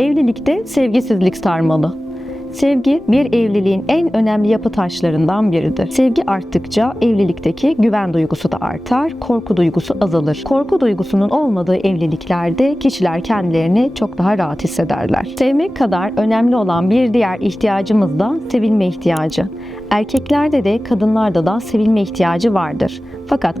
Evlilikte sevgisizlik sarmalı. Sevgi bir evliliğin en önemli yapı taşlarından biridir. Sevgi arttıkça evlilikteki güven duygusu da artar, korku duygusu azalır. Korku duygusunun olmadığı evliliklerde kişiler kendilerini çok daha rahat hissederler. Sevmek kadar önemli olan bir diğer ihtiyacımız da sevilme ihtiyacı. Erkeklerde de kadınlarda da sevilme ihtiyacı vardır. Fakat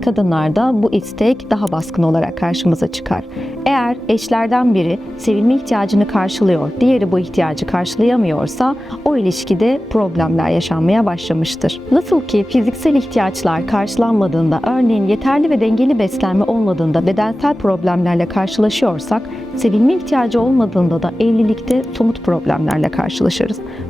kadınlarda bu istek daha baskın olarak karşımıza çıkar. Eğer eşlerden biri sevilme ihtiyacını karşılıyor, diğeri bu ihtiyacı karşılayamıyorsa o ilişkide problemler yaşanmaya başlamıştır. Nasıl ki fiziksel ihtiyaçlar karşılanmadığında, örneğin yeterli ve dengeli beslenme olmadığında bedensel problemlerle karşılaşıyorsak, sevilme ihtiyacı olmadığında da evlilikte somut problemlerle karşılaşırız.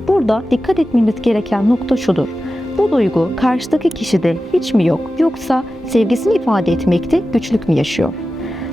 Burada dikkat etmemiz gereken nokta şudur. Bu duygu karşıdaki kişide hiç mi yok yoksa sevgisini ifade etmekte güçlük mü yaşıyor?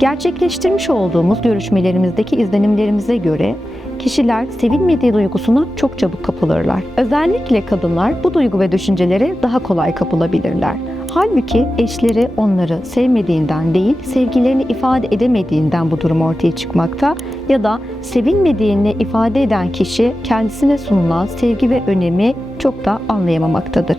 Gerçekleştirmiş olduğumuz görüşmelerimizdeki izlenimlerimize göre kişiler sevilmediği duygusuna çok çabuk kapılırlar. Özellikle kadınlar bu duygu ve düşüncelere daha kolay kapılabilirler. Halbuki eşleri onları sevmediğinden değil, sevgilerini ifade edemediğinden bu durum ortaya çıkmakta ya da sevilmediğini ifade eden kişi kendisine sunulan sevgi ve önemi çok da anlayamamaktadır.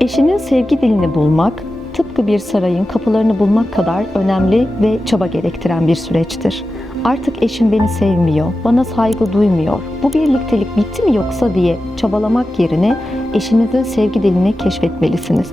Eşinin sevgi dilini bulmak, tıpkı bir sarayın kapılarını bulmak kadar önemli ve çaba gerektiren bir süreçtir. Artık eşim beni sevmiyor, bana saygı duymuyor, bu birliktelik bitti mi yoksa diye çabalamak yerine eşinizin sevgi dilini keşfetmelisiniz.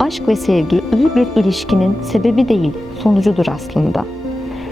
Aşk ve sevgi iyi bir ilişkinin sebebi değil, sonucudur aslında.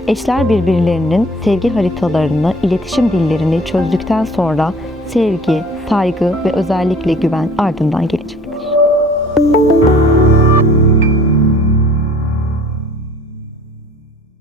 Eşler birbirlerinin sevgi haritalarını, iletişim dillerini çözdükten sonra sevgi, saygı ve özellikle güven ardından gelecek.